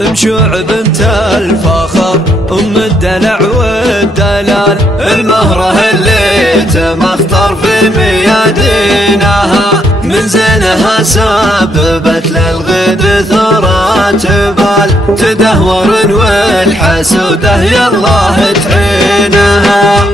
مشوع بنت الفخر أم الدلع والدلال. المهرة اللي تمخطر في ميادينها من زينها سببت للغد ثرات بال تدهور والحسودة يالله تعينها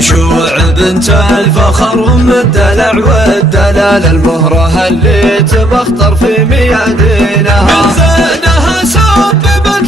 مشوع بنت الفخر ام الدلع والدلال المهرة اللي تبختر في ميادينها. من زينها سببت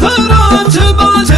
ثرات بات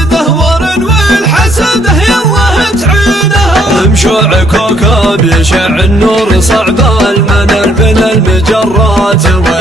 يالله تعينها مشوع كوكب يشع النور صعب المنال من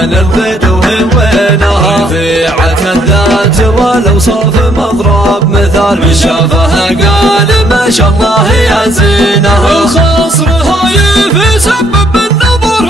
الغد وين وينها رفيعة الذات والاوصاف مضرب مثال من شافها قال ما شاء الله يا زينها الخصر هايف يسبب النظر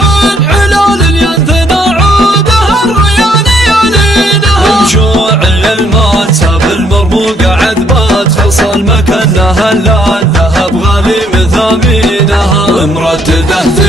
علال ينثنى عودها الريان يلينها المال ساب المرموق عذبات خصل مكانها لا الذهب غالي مثامينها مردده في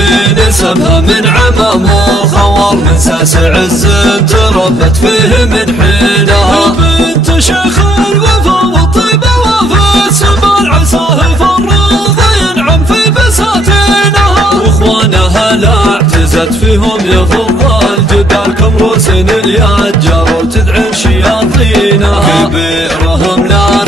نسبها من عمام وخوار من ساس عز تربت فيه من حينها. بنت شيخ الوفا والطيبه وفا سبال عساه فروض ينعم في بساتينها. وإخوانها لا اعتزت فيهم يغض الجدال كمروس الياد جاروا تدعي شياطينها. في بئرهم نار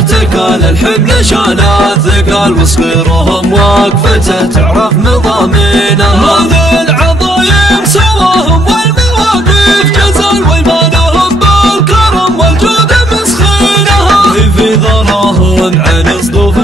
تكال الحمل شانا ثقال وصغيرهم واقفته تعرف مضامينها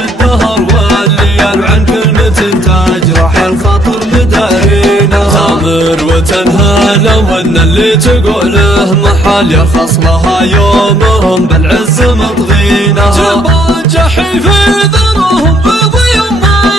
الدهر والليال عن كلمة تجرح الخطر مدارينها تامر وتنهى لو أن اللي تقوله محال يا خصمها يومهم بالعز مطغينها جبان جحي في ذرهم بضي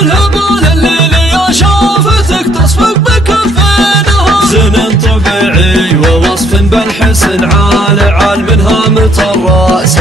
الهبال الليل يا شافتك تصفق بكفينها زن طبيعي ووصف بالحسن عال عال منها متى الراس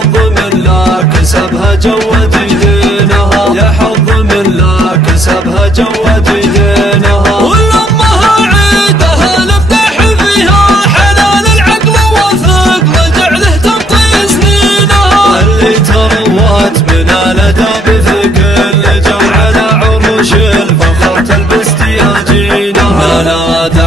حظ من لا كسبها جود دينها يا حظ من لا كسبها جود دينها ولمها عيدها الابداح فيها حلال العقل والثقل جعله تمطي سنينها اللي تروت من الاداب في كل جو على عروش الفخر تلبس تياجينا هلا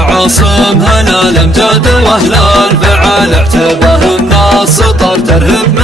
عاصم هلا الامجاد واهل الفعال اعتبه الناس سطر ترهب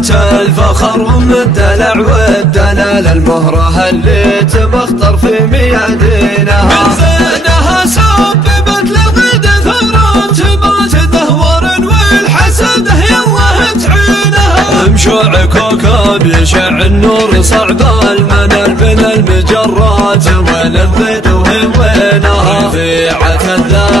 الدلع والدلال المهره اللي تبختر في ميادينها. من زينها سببت لغد ثرات بات دهور والحسده يالله تعينها مشوع كوكب يشع النور صعب المنال من المجرات وين الغد وين وينها رفيعة الذات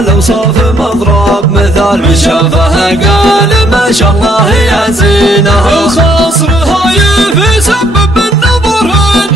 والاوصاف مضرب مثال من شافها قال ما شاء الله يا زينها الخصر هايف يسبب النظر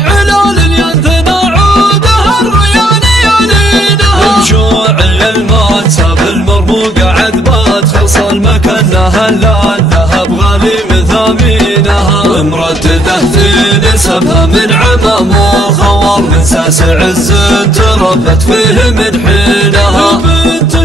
علال ينثنى عودها الريان يلينها مشوع المال ساب المرموق عذبات خصل مكانها لا الذهب غالي مثامينها مردده في نسبها من عمام وخوار من ساس عز تربت فيه من حينها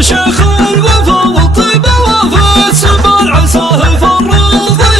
شيخ الوفا والطيبه وفا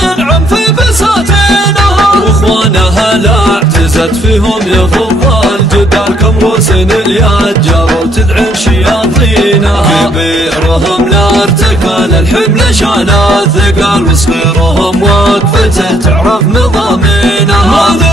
ينعم في بساتينها واخوانها لا اعتزت فيهم يغض الجدال كمروس الياد جاروا تدعي شياطينها في بئرهم نار تكال الحمل شانا ثقال وصغيرهم واقفته تعرف مضامينها.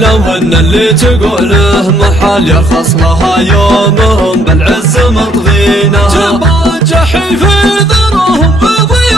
لو أن اللي تقوله محال يرخص لها يومهم بالعز مطغينا جبار جحي في ذرهم بضي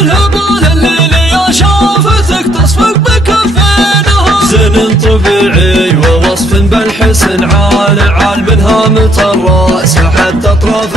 الهبال الليل يا شافتك تصفق بكفينها سن طبيعي ووصف بالحسن عال عال من هامة الرأس حتى أطراف